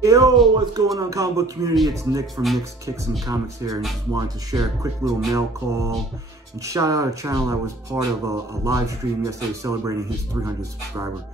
Yo, what's going on comic book community? It's Nick from Nick's Kix and Comics here and just wanted to share a quick little mail call and shout out a channel that was part of a, a live stream yesterday celebrating his 300 subscriber.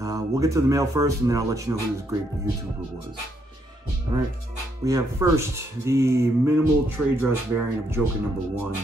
Uh, we'll get to the mail first and then I'll let you know who this great YouTuber was. All right, we have first the minimal trade dress variant of Joker number one.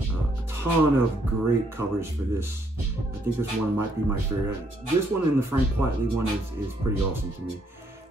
Uh, ton of great covers for this. I think this one might be my favorite. This one and the Frank Quitely one is, is pretty awesome to me.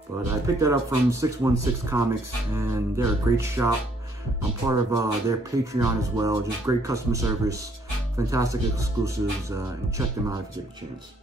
But I picked that up from 616 Comics, and they're a great shop. I'm part of uh, their Patreon as well. Just great customer service, fantastic exclusives, uh, and check them out if you get a chance.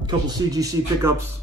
A couple CGC pickups.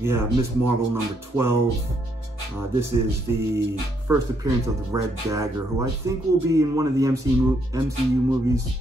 Have Miss Marvel number 12. Uh, this is the first appearance of the Red Dagger, who I think will be in one of the MCU, MCU movies,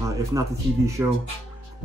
uh, if not the TV show.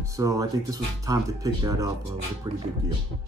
So I think this was the time to pick that up. Uh, it was a pretty big deal.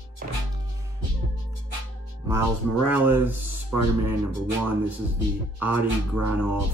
Miles Morales, Spider-Man number one. This is the Adi Granov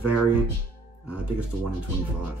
variant. Uh, I think it's the one in 25.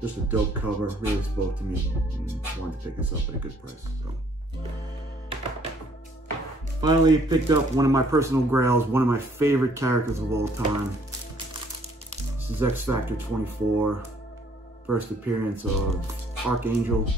Just a dope cover, really spoke to me. And wanted to pick this up at a good price. So. Finally picked up one of my personal grails, one of my favorite characters of all time. This is X Factor 24 first appearance of Archangel.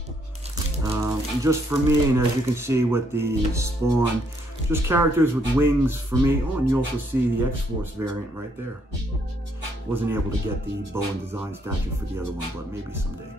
Um, just for me, and as you can see with the Spawn, just characters with wings for me. Oh, and you also see the X-Force variant right there. Wasn't able to get the Bowen Design statue for the other one, but maybe someday.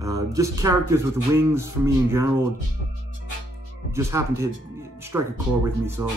Uh, just characters with wings for me in general just happened to hit, strike a chord with me. So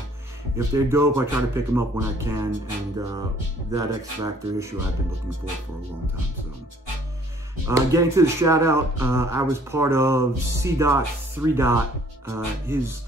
if they're dope, I try to pick them up when I can. And uh, that X Factor issue I've been looking for for a long time. So. Uh, getting to the shout out, uh, I was part of C Dot 3 Dot, uh, his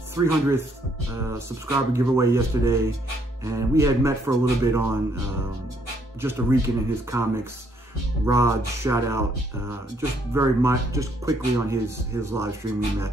300th uh, subscriber giveaway yesterday, and we had met for a little bit on um, just a weekend in his comics. Rod shout out, uh, just very much, just quickly on his his live stream we met,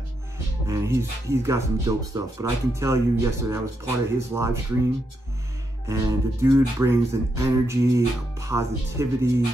and he's he's got some dope stuff. But I can tell you, yesterday I was part of his live stream, and the dude brings an energy, a positivity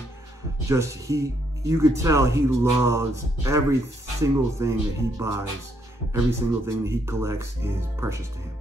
just he, you could tell he loves every single thing that he buys. Every single thing that he collects is precious to him.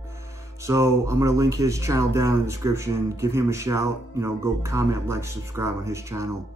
So I'm gonna link his channel down in the description. Give him a shout, you know, go comment, like, subscribe on his channel.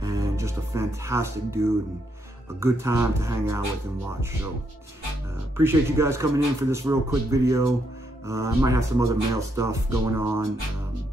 And just a fantastic dude and a good time to hang out with and watch. So uh, appreciate you guys coming in for this real quick video. Uh, I might have some other mail stuff going on. Um,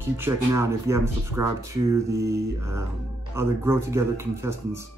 keep checking out. If you haven't subscribed to the um, other Grow Together contestants,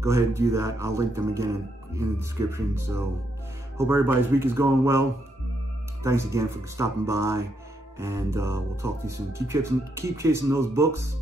go ahead and do that. I'll link them again in, in the description. So hope everybody's week is going well. Thanks again for stopping by and uh, we'll talk to you soon. Keep chasing, keep chasing those books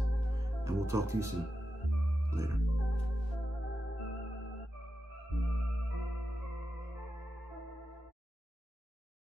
and we'll talk to you soon. Later.